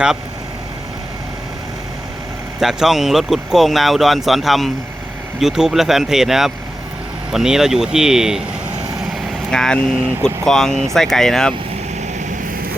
ครับ จากช่องรถกุดโก้งนาวดอนสอนทำ YouTube และแฟนเพจนะครับ วันนี้เราอยู่ที่งานขุดคลองไส้ไก่นะครับ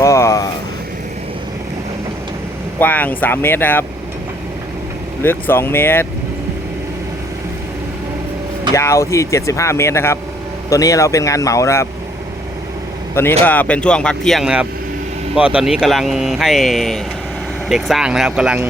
ก็ กว้าง 3 เมตรนะครับ ลึก 2 เมตร ยาวที่ 75 เมตรนะครับ ตัวนี้เราเป็นงานเหมานะครับ ตอนนี้ก็เป็นช่วงพักเที่ยงนะครับ ก็ตอนนี้กำลังให้เด็กสร้างนะครับกำลัง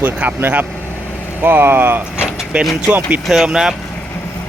ฝึกขับนะครับ ก็เป็นช่วงปิดเทอมนะครับ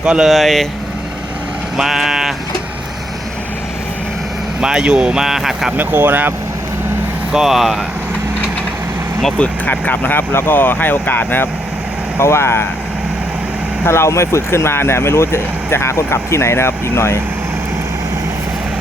ก็เลยมา มาอยู่มาหัดขับแมคโครนะครับ ก็มาฝึกหัดขับนะครับ แล้วก็ให้โอกาสนะครับ เพราะว่าถ้าเราไม่ฝึกขึ้นมาเนี่ย ไม่รู้จะจะหาคนขับที่ไหนนะครับอีกหน่อย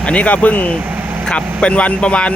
อันนี้ก็เพิ่ง ขับเป็นวันประมาณ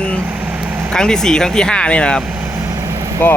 ครั้งที่สี่ครั้งที่ห้านี่นะครับ ก็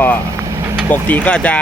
ปกติก็จะ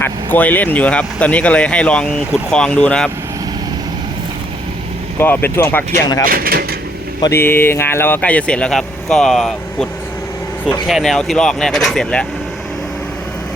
หัดโกยเล่นอยู่ครับ ตอนนี้ก็เลยให้ลองขุดคลองดูนะครับ ก็เป็นช่วงพักเที่ยงนะครับ พอดีงานเราก็ใกล้จะเสร็จแล้วครับ ก็ขุดสุดแค่แนวที่ลอกเนี่ยก็จะเสร็จแล้ว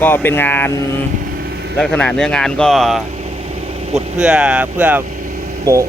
ก็เป็นงานลักษณะเนื้องานก็ขุดเพื่อเพื่อโปะ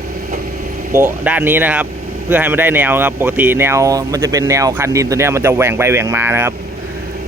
โปะด้านนี้นะครับ พื่อให้มันได้แนวครับ ปกติแนวมันจะเป็นแนวคันดินตัวนี้มันจะแหว่งไปแหว่งมานะครับ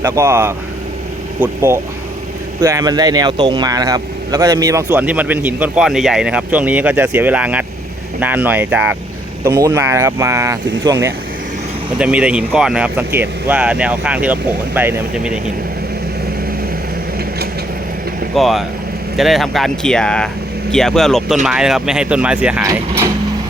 แล้วก็ขุดโปะเพื่อให้มันได้แนวตรงมานะครับ แล้วก็จะมีบางส่วนที่มันเป็นหินก้อนๆใหญ่ๆนะครับ ช่วงนี้ก็จะเสียเวลางัดนานหน่อยจากตรงนู้นมานะครับ มาถึงช่วงเนี้ย มันจะมีแต่หินก้อนนะครับ สังเกตว่าแนวข้างที่เราโผล่ขึ้นไปเนี่ยมันจะมีแต่หิน ก็จะได้ทำการเขี่ยเขี่ยเพื่อหลบต้นไม้นะครับ ไม่ให้ต้นไม้เสียหาย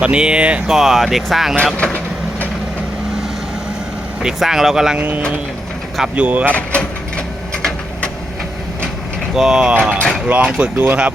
ตอนนี้ก็เด็กสร้างนะครับ เด็กสร้างเรากำลังขับอยู่ครับ ก็ลองฝึกดูครับ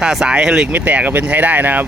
ถ้าสายเฮลิกไม่แตกก็เป็นใช้ได้นะครับ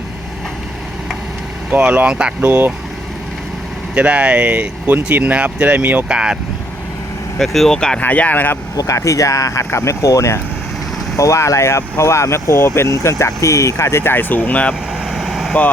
ก็ลองตักดู จะได้คุ้นชินนะครับ จะได้มีโอกาส ก็คือโอกาสหายากนะครับ โอกาสที่จะหัดขับแมคโครเนี่ยเพราะว่าอะไรครับ เพราะว่าแมคโครเป็นเครื่องจักรที่ค่าใช้จ่ายสูงนะครับ ก็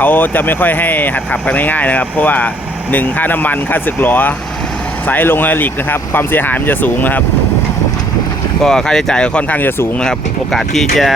เขาจะไม่ค่อยให้หัดขับกันง่ายๆนะครับ เพราะว่าหนึ่งค่าน้ำมันค่าสึกหรอสายลงไฮดรอลิกนะครับ ความเสียหายมันจะสูงนะครับ ก็ค่าใช้จ่ายก็ค่อนข้างจะสูงนะครับ โอกาสที่จะ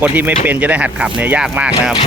คนที่ไม่เป็นจะได้หัดขับเนี่ยยากมากนะครับ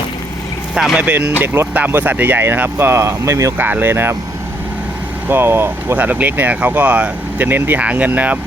ถ้าไม่เป็นเด็กรถตามบริษัทใหญ่ๆนะครับ ก็ไม่มีโอกาสเลยนะครับ ก็บริษัทเล็กๆเนี่ยเขาก็จะเน้นที่หาเงินนะครับ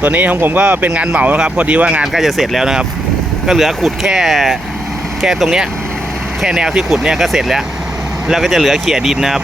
ตัวนี้ของผมก็เป็นงานเหมานะครับ พอดีว่างานใกล้จะเสร็จแล้วนะครับ ก็เหลือขุดแค่แค่ตรงเนี้ย แค่แนวที่ขุดเนี่ยก็เสร็จแล้ว แล้วก็จะเหลือเขี่ยดินนะครับ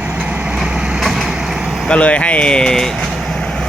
ก็เลยให้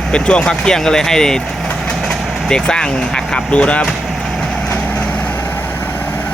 เป็นช่วงพักเที่ยงก็เลยให้เด็กสร้างหัดขับดูนะครับ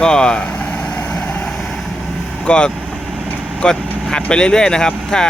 ก็ ก็ก็หัดไปเรื่อยๆนะครับ ถ้า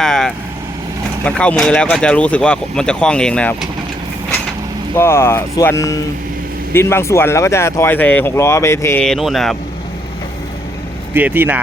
มันเข้ามือแล้วก็จะรู้สึกว่ามันจะคล่องเองนะครับ ก็ส่วนดินบางส่วนเราก็จะทอยใส่หกล้อไปเทนู่นนะครับ เตียที่นา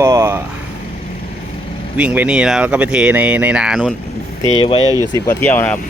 ก็วิ่งไปนี่แล้วก็ไปเทในในนานู่นเทไว้อยู่สิบกว่าเที่ยวนะครับ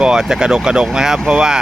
ก็จะกระดกกระดกนะครับ เพราะว่า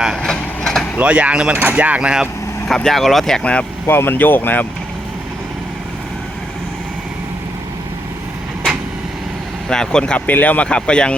ล้อยางเนี่ยมันขับยากนะครับ ขับยากกว่าล้อแท็กนะครับ เพราะมันโยกนะครับ ขนาดคนขับเป็นแล้วมาขับก็ยัง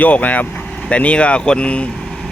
โยกนะครับ แต่นี่ก็คน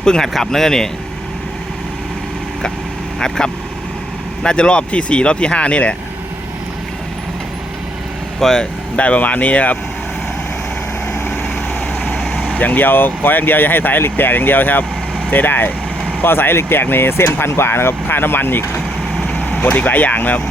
เพิ่งหัดขับนั่นก็นี่หัดขับ น่าจะรอบที่สี่รอบที่ห้านี่แหละ ก็ได้ประมาณนี้นะครับ อย่างเดียวขออย่างเดียวอย่าให้สายหล็กแตกอย่างเดียวครับใช้ได้พอสายหล็กแตกนี่เส้นพันกว่านะครับค่าน้ำมันอีกหมดอีกหลายอย่างนะครับ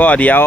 ก็เดี๋ยว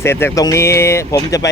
เสร็จจากตรงนี้ผมจะไป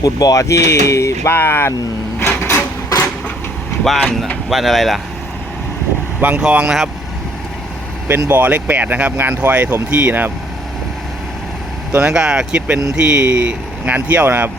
ขุดบ่อที่บ้าน บ้านบ้านอะไรล่ะ วังทองนะครับ เป็นบ่อเล็กแปดนะครับ งานทอยถมที่นะครับ ตัวนั้นก็คิดเป็นที่งานเที่ยวนะครับ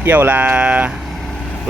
เที่ยวละ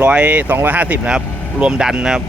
ร้อยสองร้อยห้าสิบนะครับ รวมดันนะครับ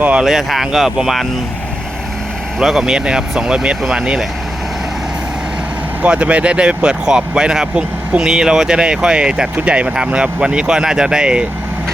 ก็ระยะทางก็ประมาณร้อยกว่าเมตรนะครับสองร้อยเมตรประมาณนี้แหละ ก็จะไปได้ได้ไปเปิดขอบไว้นะครับพรุ่งพรุ่งนี้เราก็จะได้ค่อยจัดชุดใหญ่มาทำนะครับ วันนี้ก็น่าจะได้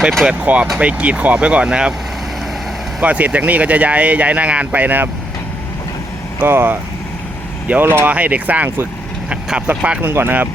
ไปเปิดขอบไปกรีดขอบไว้ก่อนนะครับ ก็เสร็จจากนี้ก็จะย้ายย้ายหน้างานไปนะครับ ก็เดี๋ยวรอให้เด็กสร้างฝึกขับสักพักหนึงก่อนนะครับ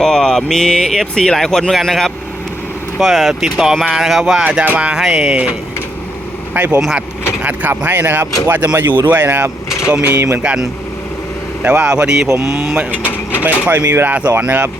ก็มี FC หลายคนเหมือนกันนะครับ ก็ติดต่อมานะครับว่าจะมาให้ให้ผมหัดหัดขับให้นะครับ ว่าจะมาอยู่ด้วยนะครับ ก็มีเหมือนกัน แต่ว่าพอดีผมไม่ไม่ค่อยมีเวลาสอนนะครับ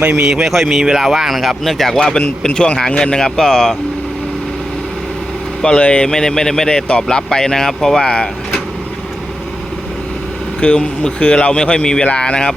ไม่มีไม่ค่อยมีเวลาว่างนะครับ เนื่องจากว่าเป็นเป็นช่วงหาเงินนะครับ ก็ ก็เลยไม่ได้ไม่ได้ไม่ได้ตอบรับไปนะครับ เพราะว่า คือคือเราไม่ค่อยมีเวลานะครับ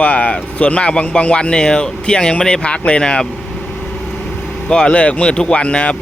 ว่าส่วนมากบางบางวันเนี่ยเที่ยงยังไม่ได้พักเลยนะครับ ก็เลิกมืดทุกวันนะครับ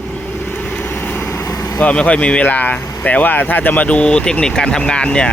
ก็ไม่ค่อยมีเวลา แต่ว่าถ้าจะมาดูเทคนิคการทำงานเนี่ย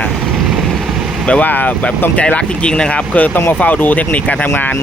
แบบว่าแบบต้องใจรักจริง ๆ นะครับ คือต้องมาเฝ้าดูเทคนิคการทำงาน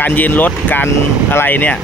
การยืนรถการอะไรเนี่ย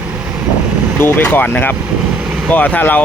ดูไปก่อนนะครับ ก็ถ้าเรา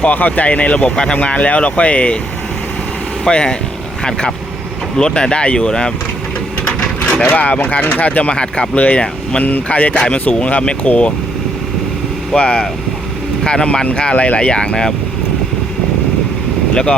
พอเข้าใจในระบบการทำงานแล้วเราค่อย ค่อยหัดขับรถน่ะได้อยู่นะครับ แต่ว่าบางครั้งถ้าจะมาหัดขับเลยเนี่ยมันค่าใช้จ่ายมันสูงครับแมคโคร ว่าค่าน้ำมันค่าอะไรหลายอย่างนะครับ แล้วก็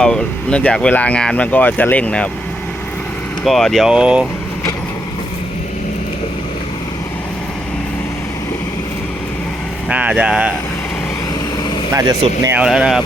เนื่องจากเวลางานมันก็จะเร่งนะครับ ก็เดี๋ยว น่าจะ น่าจะสุดแนวแล้วนะครับ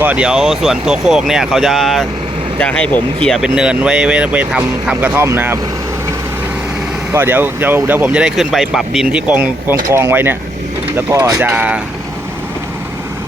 ก็เดี๋ยวส่วนตัวโคกเนี่ยเขาจะจะให้ผมเขี่ยเป็นเนินไว้ไว้ไปทำทำกระท่อมนะครับ ก็เดี๋ยวเดี๋ยวเดี๋ยวผมจะได้ขึ้นไปปรับดินที่กองกองกองไว้เนี่ย แล้วก็จะ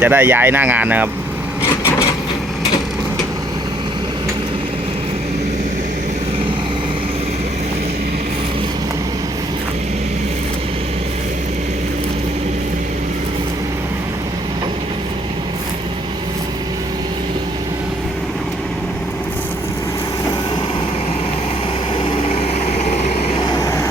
จะได้ย้ายหน้างานนะครับ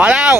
พอแล้ว